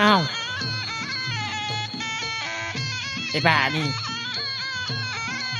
อ้าวไอ้บ้านี่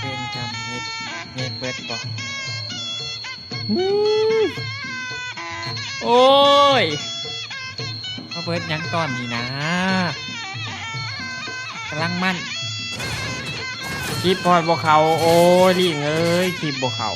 เป็นกำเน็ดเน็ดเบิดบ่โอ้ยเขาเบิดหยังตอนนี้นะกำลังมั่นคลิปพอดบ่เขาโอ้ยลิงเอ้ยคลิปบ่เขา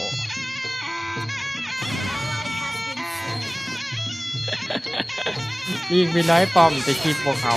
Ally has been slain. ลิงไปร้อยปอมแต่คลิปบ่เขา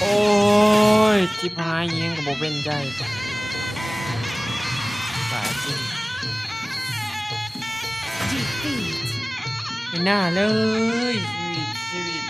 โอ้ยจิบหายยิงกับโบเป็นใจ ไม่น่าเลยชีวิตชีวิต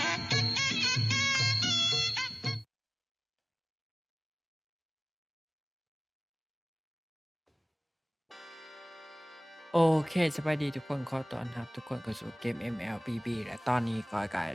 โอเคสบายดีทุกคนขอต้อนรับทุกคนเข้าสู่เกม MLBB และตอนนี้กอยกาย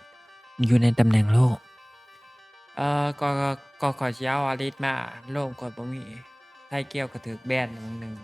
อยู่ในตำแหน่งโลก เอ่อก็ก็ก็ขอเชียวอาริสมาโลกกดบ่มีไทยเกี่ยวกับถือแบนหนึ่งหนึ่ง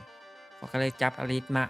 ก็เลยจับอาริสมา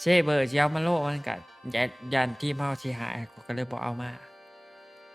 เช่เบอร์เชียวมาโลกมันกัยันยันที่เมาชีหายเขาก็เลยบอกเอามา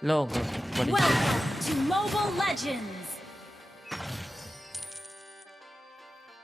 โลกก็บริสุทธิ์ Welcome to Mobile Legends.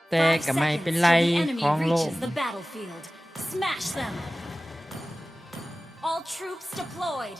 แต่ Five ก็ไม่ seconds เป็น till ไร the enemy ของโลก reaches the battlefield. Smash them. All troops deployed.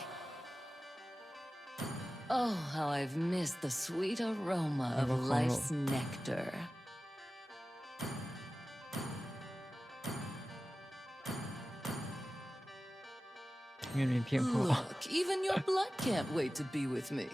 Oh, how I've missed the sweet aroma of Never follow. life's nectar. เงินเป็นเพียงพอ Look, even your blood can't wait to be with me.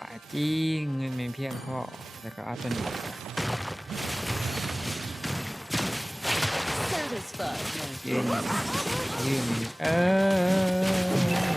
ป่าจริงเงินเป็นเพียงพอแล้วก็เอาตัวนี้ Satisfied, my ยืนยืนเออ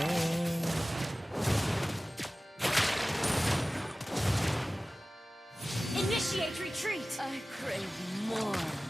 Initiate retreat. I crave more.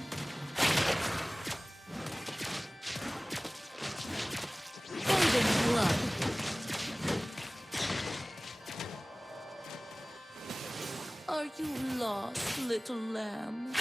little lamb.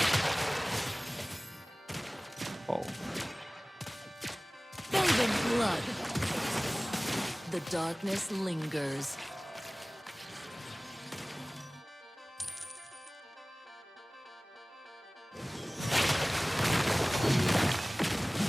Oh. Bathe blood. The darkness lingers.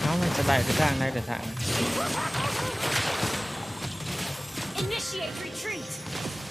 Nó mình. Initiate retreat.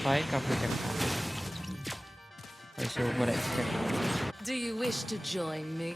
Fight Kapu Jakarta. Do you wish to join me?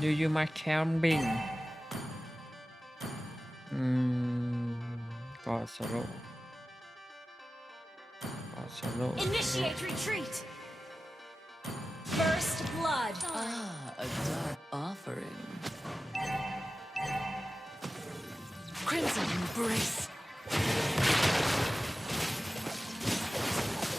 Do you my camping? Hmm. God, solo. God, solo. Initiate retreat. First blood. Ah, a dark offering. Crimson embrace.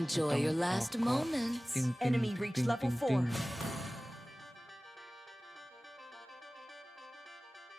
Enjoy your last moments. Enemy reached level 4.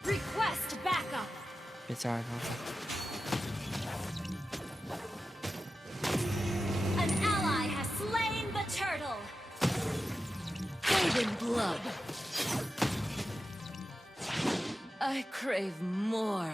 Request backup! It's alright, An ally has slain the turtle! Raven blood! I crave more.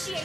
Each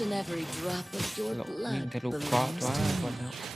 and every drop of your blood belongs to me.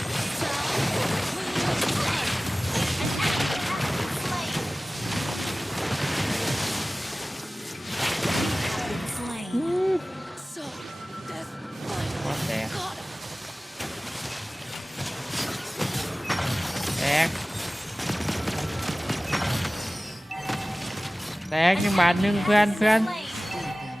กหนึ่งบาทหนึ่งเพื่อนเพื่อน Slain.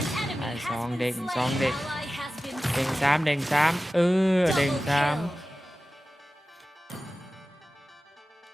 An enemy Ai has xong been địch, slain. xong địch. Ally has been เด้งสามเด้งสามเออเด้ง double สาม kill.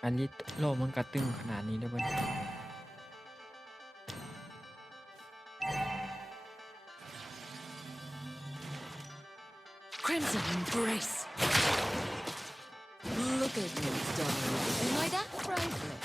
อันนี้โลกมันกระตึงขนาดนี้ได้ปะเนี่ย Crimson embrace. Look at me, darling. Am I that frightening?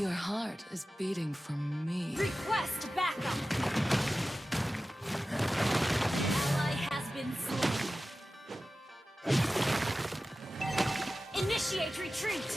Your heart is beating for me. Request backup! Ally has been slain. Initiate retreat!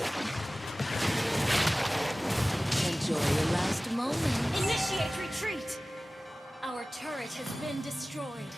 Enjoy your last moment. Initiate retreat! Our turret has been destroyed.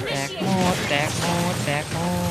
Initiate. Back mode, back mode, back mode.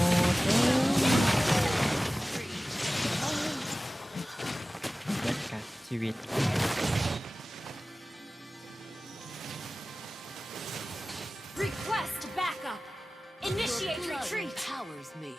ชีวิต Request backup. Initiate Your blood retreat. empowers me.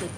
The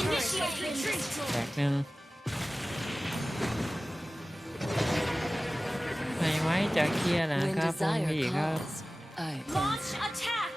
รับคุณพี่ desire ครับ calls, I Launch answer. attack.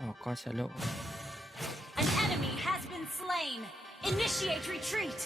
ออกก็สโลว์ An enemy has been slain. Initiate retreat.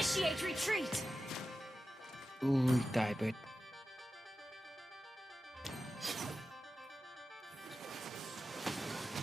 Initiate retreat. Ooh, die, bird.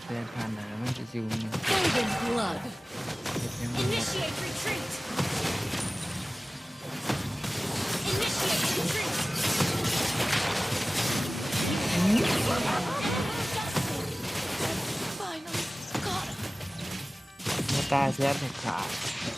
Then Panda, I want to see you. Blood. Initiate retreat. Initiate retreat. Finally, got him. What the heck,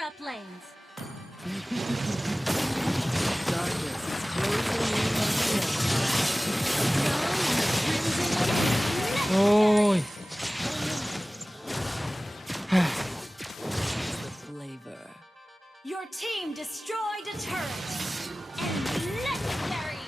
ายแซ่บให้ขาด Clear up lanes. Darkness is closing in on me. Now in the crimson โอ้ย is the flavor. Your team destroyed a turret. And legendary.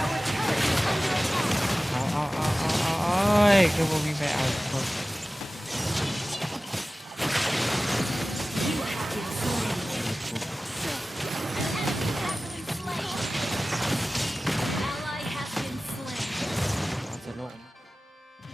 Our turret is under attack. เอาเอาเอาเอาเอาเอ้ยคือผมมีไปเ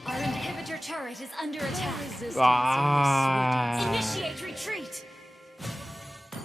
Our inhibitor turret is under attack. Resistance Wow. in the sweetest. Initiate retreat.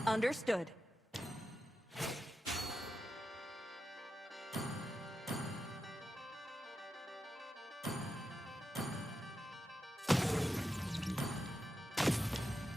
Understood.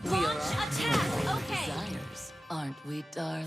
Launch attack. Okay. desires, aren't we, darling?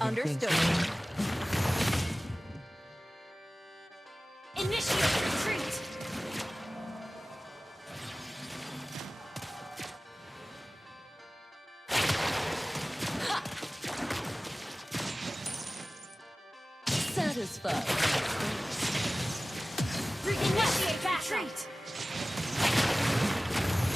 Understood. Initiate retreat. Satisfied. Reinitiate retreat.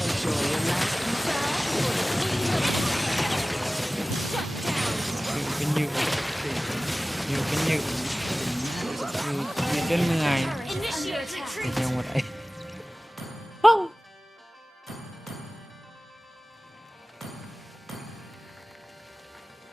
Enjoy your last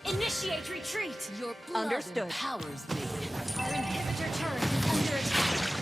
Initiate retreat. Your blood Understood. empowers me. Our inhibitor turret is under attack.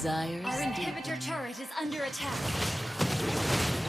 Desires. Our inhibitor turret is under attack.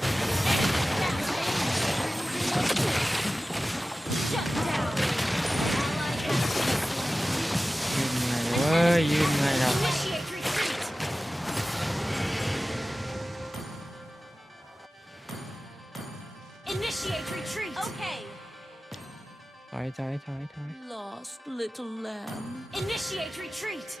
die, die, die. Lost little lamb. Initiate retreat!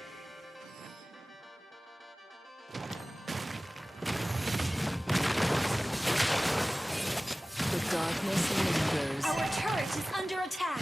The darkness lingers. Our turret is under attack.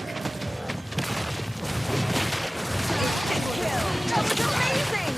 Kill! That was amazing!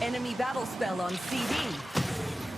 Enemy battle spell on CD.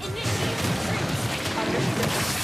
Initiate retreat! Understood.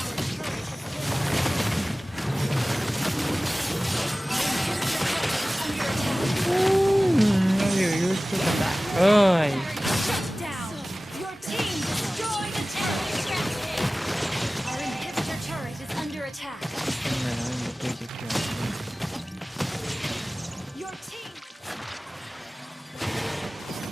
เอ้ย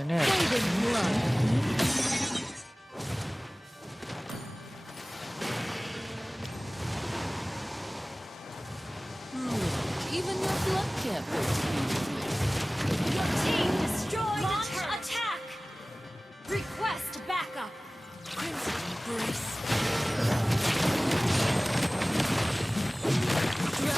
to nie. Even your blood Your team destroyed attack! Request backup! Crimson Embrace.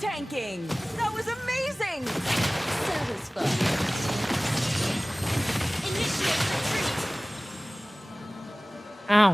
Tanking! That was amazing! Satisfied. Initiate retreat. อ้าว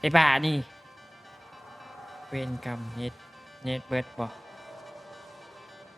ไอ้บ้านี่ เวนกรรมเน็ตเน็ตเบิร์ดบอก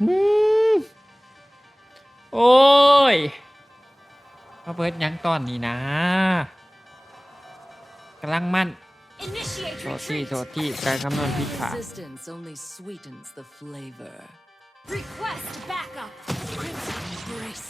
อืมโอ้ยมาเบิร์ดหยังตอนนี้นะกำลังมั่น Initiate โทษที่ retreat. โทษที่การคำนวณผิดพลาด Resistance only sweetens the flavor. Request backup. Crimson embrace.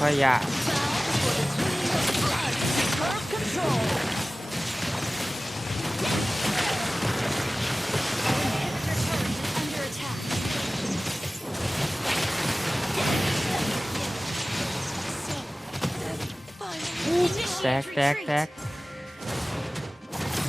พยา Superb control! แตกแตกแตก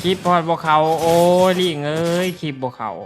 คลิปพอดบวเขาโอ้ยลิงเอ้ยคลิปบวเขา An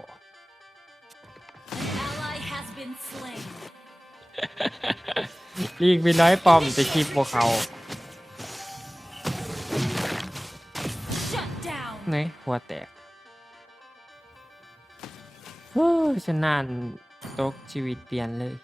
ally has been slain. ลิงไปร้อยปอมแต่คลิปบวเขา Shut down. เนยหัวแตกโอ้ยฉันนานตกชีวิตเปลี่ยนเลย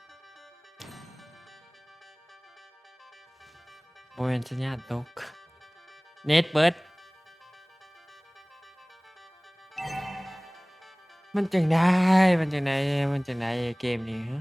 โมเมนสัญญาณตก เน็ตเบิร์ดมันจังได้ มันจังไดมันจังไดเกมนี้ฮะ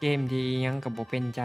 เกมที่อิหยังกับโบเป็นใจ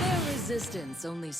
Their resistance only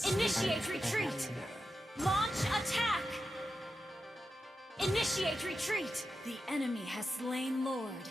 Initiate retreat. Launch attack. Initiate retreat. The enemy has slain Lord.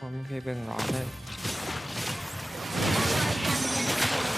ผมไม่เคยเบิ่งหรอกเลย Ally has been slain.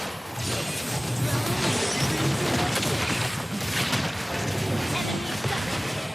Enemy double kill.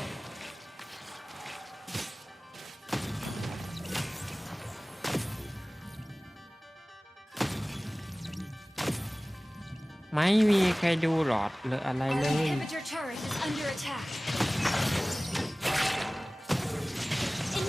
ไม่มีใครดูหรอดหรืออะไรเล Our ย inhibitor turret is under attack.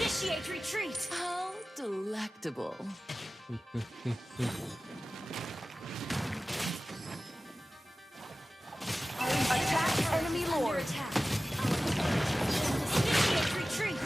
Initiate retreat. How delectable. Attack enemy Under lord. attack. Initiate retreat.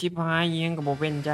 ยจิบหายยิงกับโบเป็นใจ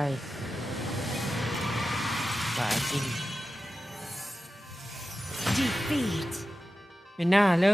สายจริง Defeat. ไม่น่าเล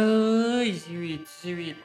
ยชีวิตชีวิต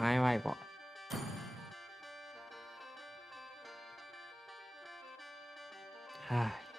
ハイワイボ。はい。